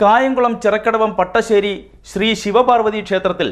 കായംകുളം ചിറക്കടവം പട്ടശ്ശേരി ശ്രീ ശിവപാർവതി ക്ഷേത്രത്തിൽ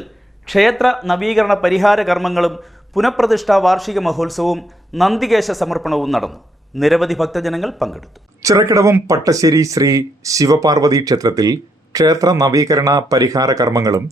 ക്ഷേത്ര നവീകരണ പരിഹാര കർമ്മങ്ങളും പുനഃപ്രതിഷ്ഠാ വാർഷിക മഹോത്സവവും നന്ദികേശ സമർപ്പണവും നടന്നു. നിരവധി ഭക്തജനങ്ങൾ പങ്കെടുത്തു. ചിറക്കടവം പട്ടശ്ശേരി ശ്രീ ശിവപാർവതി ക്ഷേത്രത്തിൽ ക്ഷേത്ര നവീകരണ പരിഹാര കർമ്മങ്ങളും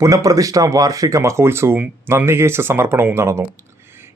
പുനഃപ്രതിഷ്ഠാ വാർഷിക മഹോത്സവവും നന്ദികേശ സമർപ്പണവും നടന്നു.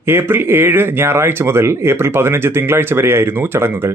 ഏപ്രിൽ ഏഴ് ഞായറാഴ്ച മുതൽ ഏപ്രിൽ പതിനഞ്ച് തിങ്കളാഴ്ച വരെയായിരുന്നു ചടങ്ങുകൾ.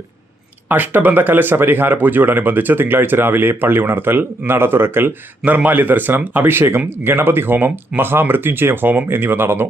അഷ്ടബന്ധ കലശ പരിഹാര പൂജയോടനുബന്ധിച്ച് തിങ്കളാഴ്ച രാവിലെ പള്ളി ഉണർത്തൽ നട തുറക്കൽ നിർമാല്യ ദർശനം അഭിഷേകം ഗണപതി ഹോമം മഹാമൃത്യുഞ്ജയ ഹോമം എന്നിവ നടന്നു.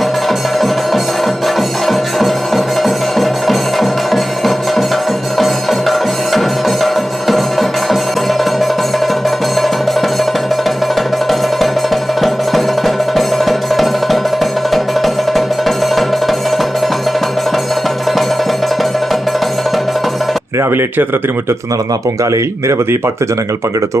രാവിലെ ക്ഷേത്രത്തിനു മുറ്റത്ത് നടന്ന പൊങ്കാലയിൽ നിരവധി ഭക്തജനങ്ങൾ പങ്കെടുത്തു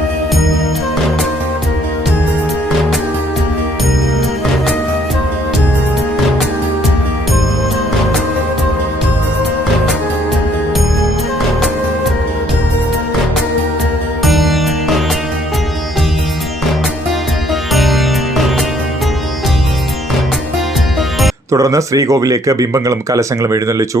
തുടർന്ന് ശ്രീകോവിലേക്ക് ബിംബങ്ങളും കലശങ്ങളും എഴുന്നള്ളിച്ചു.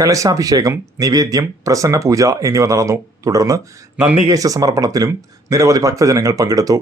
കലശാഭിഷേകം നിവേദ്യം പ്രസന്ന പൂജ എന്നിവ നടന്നു. തുടർന്ന് നന്ദികേശ സമർപ്പണത്തിലും നിരവധി ഭക്തജനങ്ങൾ പങ്കെടുത്തു.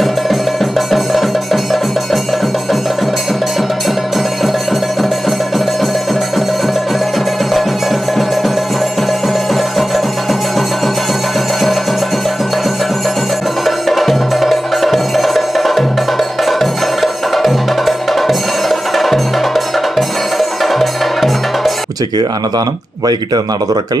ഉച്ചയ്ക്ക് അന്നദാനം വൈകിട്ട് നട തുറക്കൽ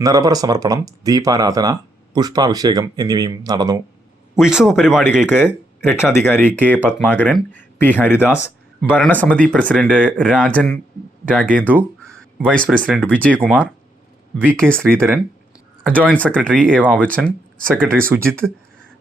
നിറപറ സമർപ്പണം ദീപാരാധന പുഷ്പാഭിഷേകം എന്നിവയും നടന്നു. ഉത്സവ പരിപാടികൾക്ക് രക്ഷാധികാരി കെ പത്മാകരൻ പി ഹരിദാസ് ഭരണസമിതി president Rajan Ragendu vice president Vijayakumar V K Sreedharan joint secretary A Vavachan secretary Sujith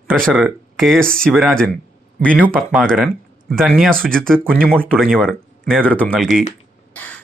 treasurer K S Sivarajan Vinu Padmakaran Dhanya Sujith Kunjumol തുടങ്ങിയവർ നേതൃത്വം നൽകി.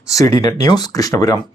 C D net news Krishnapuram.